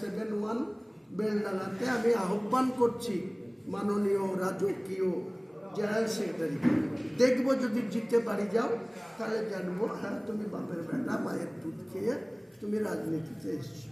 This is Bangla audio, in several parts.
সেভেন ওয়ান বেলডাঙ্গাতে আমি আহ্বান করছি মাননীয় রাজকীয় জেনারেল সেক্রেটারি দেখব যদি জিততে পারি যাও, তাহলে জানব হ্যাঁ তুমি বাপের বেটা, মায়ের দুধ খেয়ে তুমি রাজনীতিতে এসছো।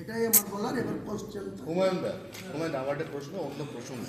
এটাই আমার বলার, এবার কোশ্চেন হুমায়ুন দা, হুমায়ুন আমার একটা প্রশ্ন, অন্য প্রসঙ্গ।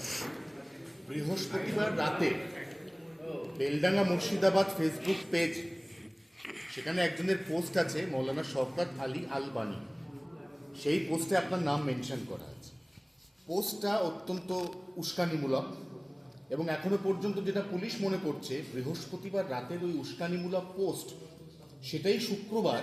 বৃহস্পতিবার রাতে বেলডাঙ্গা মুর্শিদাবাদ ফেসবুক পেজ সেখানে একজনের পোস্ট আছে, মৌলানা শওকত আলী আলবানি। সেই পোস্টে আপনার নাম মেনশন করা আছে। পোস্টটা অত্যন্ত উস্কানিমূলক এবং এখনও পর্যন্ত যেটা পুলিশ মনে করছে, বৃহস্পতিবার রাতের ওই উস্কানিমূলক পোস্ট সেটাই শুক্রবার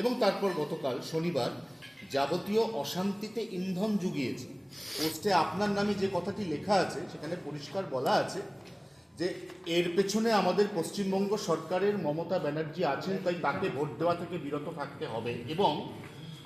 এবং তারপর গতকাল শনিবার যাবতীয় অশান্তিতে ইন্ধন জুগিয়েছে। পোস্টে আপনার নামে যে কথাটি লেখা আছে, সেখানে পরিষ্কার বলা আছে যে, এর পেছনে আমাদের পশ্চিমবঙ্গ সরকারের মমতা ব্যানার্জি আছেন, তাই তাকে ভোট দেওয়া থেকে বিরত থাকতে হবে এবং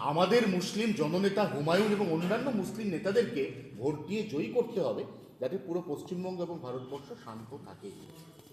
আমাদের মুসলিম জননেতা হুমায়ুন এবং অন্যান্য মুসলিম নেতাদেরকে ভোট দিয়ে জয়ী করতে হবে যাতে পুরো পশ্চিমবঙ্গ এবং ভারতবর্ষ শান্ত থাকে।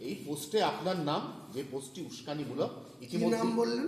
এই পোস্টে আপনার নাম যে পোস্টটি উস্কানিমূলক ইতিমধ্যে নাম বললেন?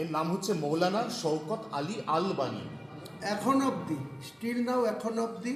এর নাম হচ্ছে মৌলানা শওকত আলী আলবানি। এখন অবধি স্টিল নাও এখন অবধি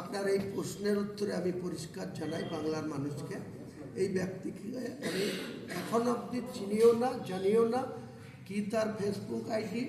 আপনার এই প্রশ্নের উত্তরে আমি পরিষ্কার জানাই বাংলার মানুষকে এই ব্যক্তিকে আমি এখন অবধি চিনিও না জানিও না কি তার ফেসবুক আইডি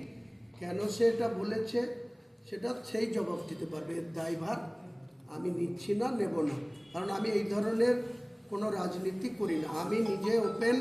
কেন সে এটা বলেছে? সেটা সেই জবাব দিতে পারবে, এর দায়ভার আমি নিচ্ছি না, নেব না। কারণ আমি এই ধরনের কোনো রাজনীতি করি না। আমি নিজে ওপেন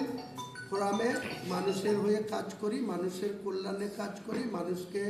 ফোরামে মানুষের হয়ে কাজ করি, মানুষের কল্যাণে কাজ করি, মানুষকে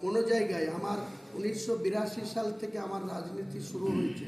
কোনো জায়গায় আমার উনিশশো বিরাশি সাল থেকে আমার রাজনীতি শুরু হয়েছে।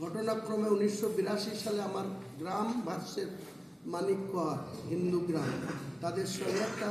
ঘটনাক্রমে উনিশশো বিরাশি সালে আমার গ্রাম ভার্সের মানিক কর হিন্দু গ্রাম। তাদের সঙ্গে একটা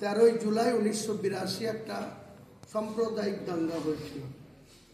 তেরোই জুলাই উনিশশো বিরাশি একটা সাম্প্রদায়িক দাঙ্গা হয়েছিল।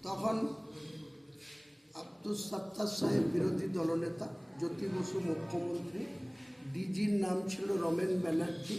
তখন আব্দুল সাত্তার সাহেব বিরোধী দলনেতা, জ্যোতি বসু মুখ্যমন্ত্রী, ডিজির নাম ছিল রমেন ব্যানার্জি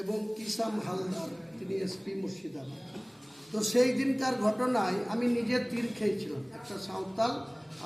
এবং কিসাম হালদার, তিনি এসপি মুর্শিদাবাদ। তো সেই দিনকার ঘটনায় আমি নিজে তীর খেয়েছিলাম। একটা সাঁওতাল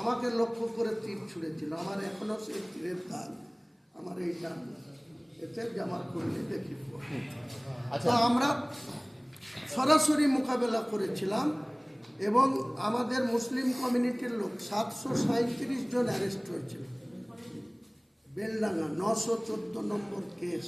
আমাকে লক্ষ্য করে তীর ছুঁড়েছিল। আমার এখনও সেই তীরের দাগ, আমার এই ডান এতে করলে আচ্ছা। তো আমরা সরাসরি মোকাবেলা করেছিলাম এবং আমাদের মুসলিম কমিউনিটির লোক সাতশো সাঁত্রিশ জন অ্যারেস্ট হয়েছিল। বেলডাঙ্গা নশো চোদ্দ নম্বর কেস।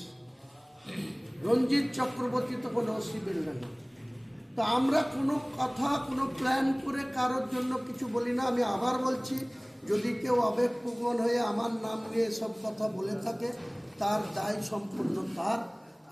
রঞ্জিত চক্রবর্তী তখন ওসি বেলডাঙ্গা। তো আমরা কোনো কথা কোনো প্ল্যান করে কারোর জন্য কিছু বলি না। আমি আবার বলছি যদি কেউ আবেগপ্রবণ হয়ে আমার নাম নিয়ে এসব কথা বলে থাকে তার দায় সম্পূর্ণ তার।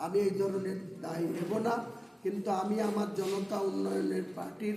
আমি এই ধরনের দায় নেব না। কিন্তু আমি আমার জনতা উন্নয়নের পার্টির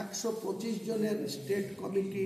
একশো পঁচিশ জনের স্টেট কমিটি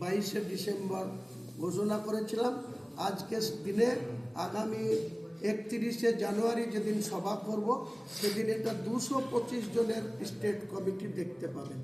বাইশে ডিসেম্বর ঘোষণা করেছিলাম। আজকে দিনে আগামী একত্রিশে জানুয়ারি যেদিন সভা করব, সেদিন এটা দুশো পঁচিশ জনের স্টেট কমিটি দেখতে পাবেন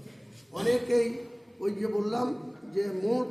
অনেকেই ওই যে বললাম যে মূল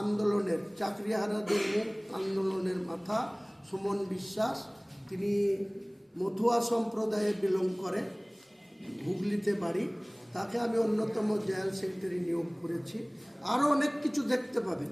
আন্দোলনের চাকরি চাকরিহারাদের মূল আন্দোলনের মাথা সুমন বিশ্বাস, তিনি মথুয়া সম্প্রদায়ে বিলং করে, হুগলিতে বাড়ি। তাকে আমি অন্যতম জেনারেল সেক্রেটারি নিয়োগ করেছি। আরও অনেক কিছু দেখতে পাবেন।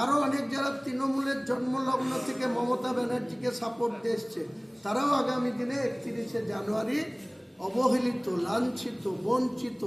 আরও অনেক যারা তৃণমূলের জন্মলগ্ন থেকে মমতা ব্যানার্জিকে সাপোর্ট দিয়ে তারাও আগামী দিনে একত্রিশে জানুয়ারি অবহেলিত, লাঞ্ছিত, বঞ্চিত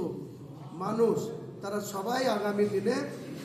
মানুষ, তারা সবাই আগামী দিনে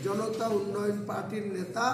জনতা উন্নয়ন পার্টির নেতা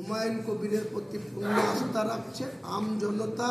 হুমায়ুন কবিরের প্রতি পূর্ণ আস্থা রাখছে আম জনতা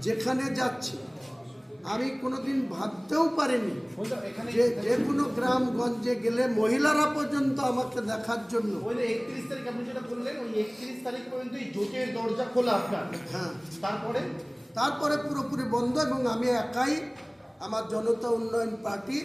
যেখানে যাচ্ছে। আমি কোনোদিন ভাবতেও পারিনি যে যে কোনো গ্রামগঞ্জে গেলে মহিলারা পর্যন্ত আমাকে দেখার জন্য। ওই যে একত্রিশ তারিখ আপনি যেটা বললেন ওই একত্রিশ তারিখ পর্যন্ত জোটের দরজা খোলা আপনার। হ্যাঁ। তারপরে? তারপরে পুরোপুরি বন্ধ এবং আমি একাই আমার জনতা উন্নয়ন পার্টি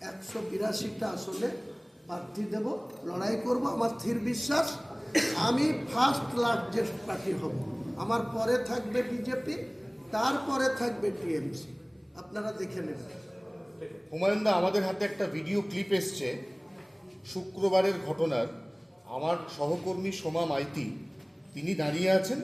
একশো বিরাশিটা আসনে প্রার্থী দেব লড়াই করব। আমার স্থির বিশ্বাস আমি ফার্স্ট লার্জেস্ট পার্টি হব, আমার পরে থাকবে বিজেপি তারপরে থাকবে টিএমসি আপনারা দেখে নেবেন হুমায়ুন দা, আমাদের হাতে একটা ভিডিও ক্লিপ এসছে, শুক্রবারের ঘটনার। আমার সহকর্মী সোমা মাইতি, তিনি দাঁড়িয়ে আছেন,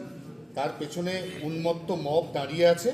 তার পেছনে উন্মত্ত মব দাঁড়িয়ে আছে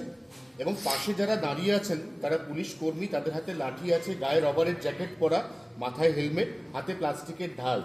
এবং পাশে যারা দাঁড়িয়ে আছেন, তারা পুলিশ কর্মী, তাদের হাতে লাঠি আছে, গায়ে রবারের জ্যাকেট পরা, মাথায় হেলমেট হাতে প্লাস্টিকের ঢাল।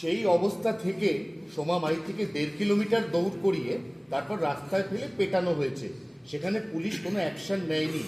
সেই অবস্থা থেকে সোমা থেকে দেড় কিলোমিটার দৌড় করিয়ে তারপর রাস্তায় ফেলে পেটানো হয়েছে। সেখানে পুলিশ কোনো অ্যাকশন নেয়নি।